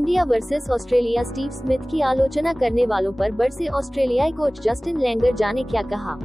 India versus Australia Steve Smith की आलोचना करने वालों पर बरसे ऑस्ट्रेलियाई कोच जस्टिन लैंगर जाने क्या कहा।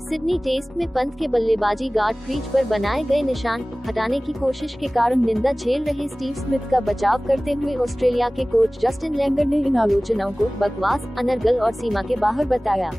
सिडनी टेस्ट में पंत के बल्लेबाजी गार्ड क्रीज पर बनाए गए निशान हटाने की कोशिश के कारण निंदा झेल रहे स्टीव स्मिथ का बचाव करते हुए ऑस्ट्रेलिया के कोच जस्टिन लैंगर ने इन आलोचनाओं को बकवास, अनर्गल और सीमा के बाहर बताया।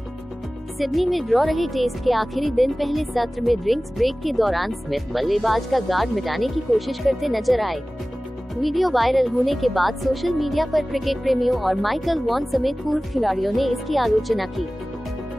सिडनी में ड्रॉ रहे टेस्ट के आखिरी दिन पहले सत्र में ड्रिंक्स ब्रेक के दौरान स्मिथ बल्लेबाज का गार्ड मिटाने की कोशिश करते नज़र आए। वीडियो वायरल होने के बाद सोशल मीडिया पर क्रिकेट प्रेमियों और माइकल वॉन समेत पूर्व खिलाड़ियों ने इसकी आलोचना की।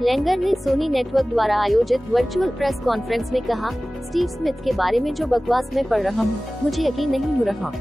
लेंगर ने सोनी नेटवर्क द्वारा आयोजित वर्चुअल प्रेस कॉन्फ्रेंस में कहा, स्टीव स्मिथ के बारे में जो बकवास मैं पढ़ रहा हूँ, मुझे यकीन नहीं हो रहा।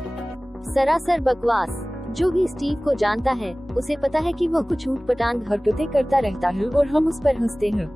सरासर बकवास, जो भी स्टीव को जानता है, उसे पता है कि वह कुछ ऊटपटांग हरकतें करता रहता है और हम उस पर हँसते हैं।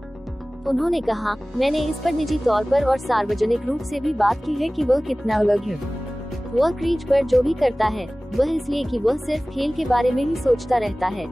उन्होंने कहा, मैंने इस पर निजी तौर पर और सार्वजनिक रूप से भी बात की है कि वह कितना अलग है। वह क्रीज पर जो भी करता है, वह इसलिए कि वह सिर्फ़ खेल के बारे में ही सोचता रहता है।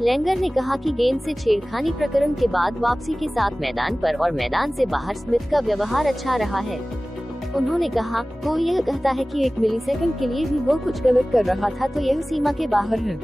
लेंगर ने कहा कि गेंद से छेड़खानी प्रकरण के बाद वापसी के साथ मैदान पर और मैदान से बाहर स्मिथ का व्यवहार अच्छा रहा है। उन्होंने कहा, कोई यह कहता है कि एक मिलीसेकंड के लिए भी वो कुछ गलत कर रहा था तो यह सीमा के बाहर है।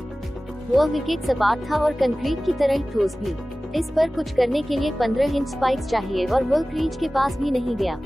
वह विकेट सपाट था और कंक्रीट की तरह ठोस भी। इस पर कुछ करने के लिए 15 इंच स्पाइक्स चाहिए और वह क्रीज के पास भी नहीं गया।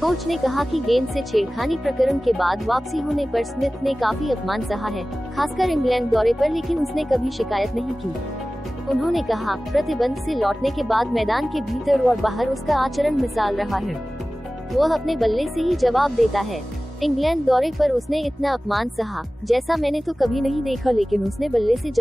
कोच ने कहा कि गेंद से छेड़खानी प्रकरण के बाद वापसी होने पर स्मिथ ने काफ़ी अपमान सहा है, खासकर इंग्लैंड दौरे पर, लेकिन उसने कभी शिकायत नहीं की। उन्होंने कहा, प्रतिबंध से लौटने के बाद मैदान के भीतर और बाहर उसका आचरण मिसाल रहा है। वह अपने बल्ले से ही जवाब देता है, इंग्लैंड दौरे पर उसने इतना अपमान सहा, जैसा मैंने तो कभी नहीं देखा, लेकिन उसने बल्ले से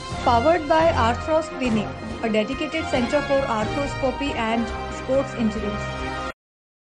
powered by Arthros clinic dedicated centre for arthroscopy and sports injuries